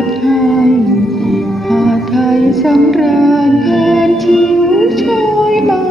พาไทยสำราญผ่านชิวโชยมา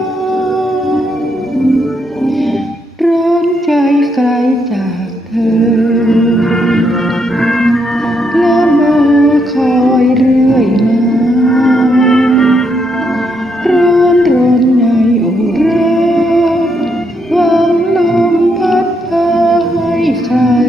ร้อนใจไกลจากเธอ และเมอคอยเรื่อยมา ร้อนรนในอุราหวังลมพัดพาให้คลายร้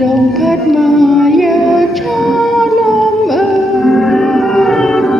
จงพัดมาอย่าช้าลมเอ่ย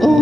โอ้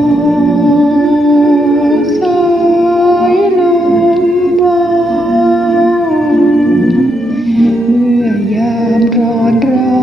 สายลมวาวเมื่อยามร้อนเรา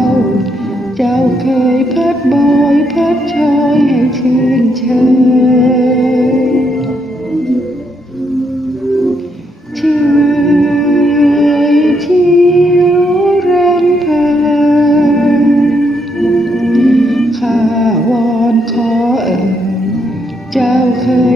เจ้าเคยพัดบอยพัดชอยให้ชื่นเชย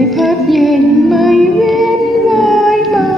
ยพัดเย็นไม่เว้นวายมา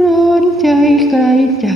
ร้อนใจไกลจาก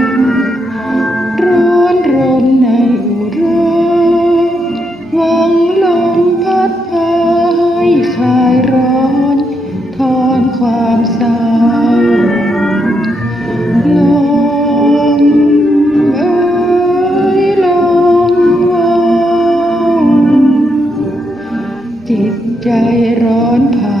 ใจร้อนเผา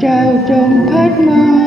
เจ้าจงพัดมา